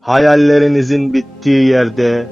Hayallerinizin bittiği yerde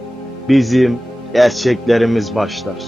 bizim gerçeklerimiz başlar.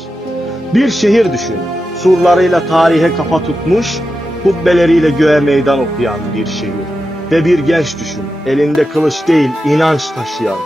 Bir şehir düşün. Surlarıyla tarihe kafa tutmuş, kubbeleriyle göğe meydan okuyan bir şehir. Ve bir genç düşün. Elinde kılıç değil, inanç taşıyan.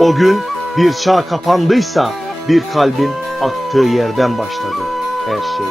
O gün bir çağ kapandıysa bir kalbin attığı yerden başladı her şey.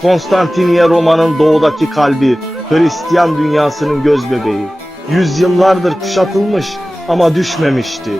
Konstantiniye Roma'nın doğudaki kalbi, Hristiyan dünyasının göz bebeği. Yüzyıllardır kuşatılmış ama düşmemişti.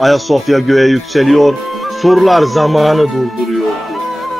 Ayasofya göğe yükseliyor, surlar zamanı durduruyordu.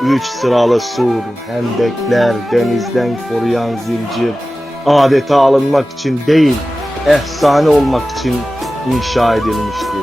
Üç sıralı sur, hendekler, denizden koruyan zincir, adeta alınmak için değil, efsane olmak için inşa edilmişti.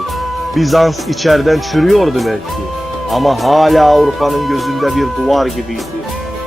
Bizans içeriden çürüyordu belki ama hala Avrupa'nın gözünde bir duvar gibiydi.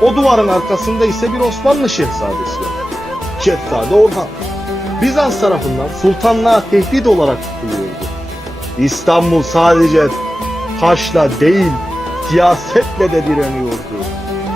O duvarın arkasında ise bir Osmanlı şehzadesi. Şehzade Orhan. Bizans tarafından sultanlığa tehdit olarak tutuluyordu. İstanbul sadece taşla değil, siyasetle de direniyordu.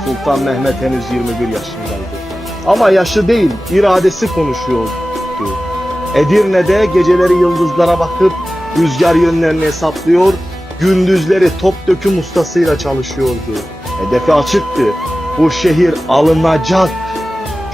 Sultan Mehmet henüz 21 yaşındaydı. Ama yaşı değil, iradesi konuşuyordu. Edirne'de geceleri yıldızlara bakıp rüzgar yönlerini hesaplıyor, gündüzleri top döküm ustasıyla çalışıyordu. Hedefi açıktı. Bu şehir alınacak.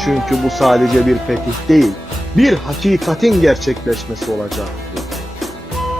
Çünkü bu sadece bir fetih değil, bir hakikatin gerçekleşmesi olacaktı.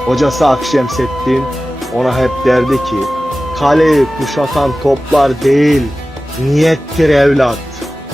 Hocası Akşemseddin ona hep derdi ki, kaleyi kuşatan toplar değil, niyettir evlat.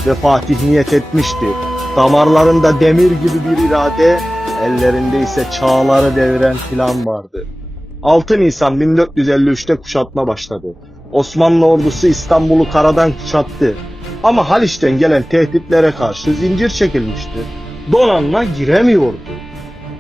Ve Fatih niyet etmişti. Damarlarında demir gibi bir irade, ellerinde ise çağları deviren plan vardı. 6 Nisan 1453'te kuşatma başladı. Osmanlı ordusu İstanbul'u karadan kuşattı. Ama Haliç'ten gelen tehditlere karşı zincir çekilmişti. Donanma giremiyordu.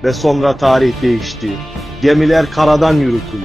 Ve sonra tarih değişti. Gemiler karadan yürütüldü.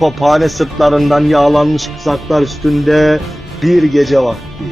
Tophane sırtlarından yağlanmış kızaklar üstünde bir gece vakti.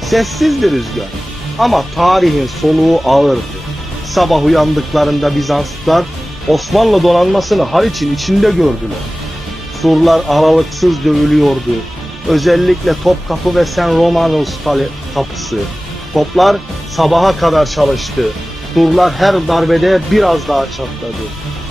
Sessizdi rüzgar ama tarihin soluğu ağırdı. Sabah uyandıklarında Bizanslılar Osmanlı donanmasını Haliç'in içinde gördüler. Surlar aralıksız dövülüyordu. Özellikle Topkapı ve Sen Romanus kale- kapısı. Toplar sabaha kadar çalıştı. Surlar her darbede biraz daha çatladı.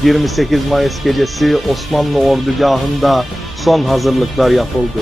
28 Mayıs gecesi Osmanlı ordugahında son hazırlıklar yapıldı.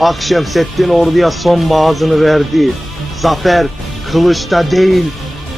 Akşemseddin orduya son vaazını verdi. Zafer kılıçta değil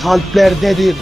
kalplerdedir.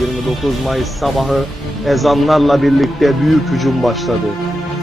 29 Mayıs sabahı ezanlarla birlikte büyük hücum başladı.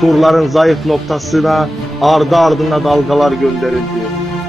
Surların zayıf noktasına ardı ardına dalgalar gönderildi.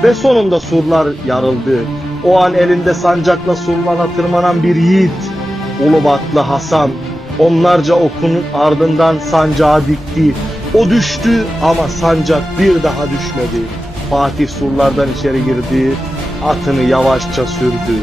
Ve sonunda surlar yarıldı. O an elinde sancakla surlara tırmanan bir yiğit. Ulubatlı Hasan onlarca okun ardından sancağı dikti. O düştü ama sancak bir daha düşmedi. Fatih surlardan içeri girdi, atını yavaşça sürdü.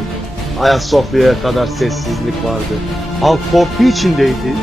Ayasofya'ya kadar sessizlik vardı. Halk korku içindeydi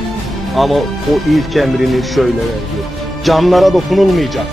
ama o ilk emrini şöyle verdi. Canlara dokunulmayacak.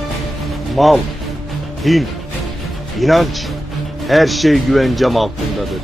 Mal, din, inanç, her şey güvencem altındadır.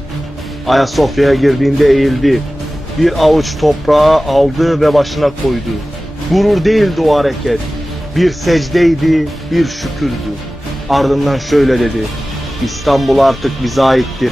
Ayasofya'ya girdiğinde eğildi. Bir avuç toprağı aldı ve başına koydu. Gurur değildi o hareket. Bir secdeydi, bir şükürdü. Ardından şöyle dedi. İstanbul artık bize aittir.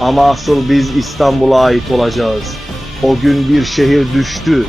Ama asıl biz İstanbul'a ait olacağız. O gün bir şehir düştü.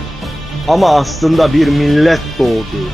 Ama aslında bir millet doğdu.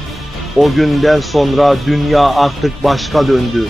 O günden sonra dünya artık başka döndü.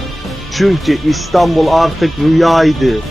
Çünkü İstanbul artık rüyaydı.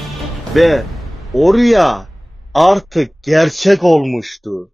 Ve o rüya artık gerçek olmuştu.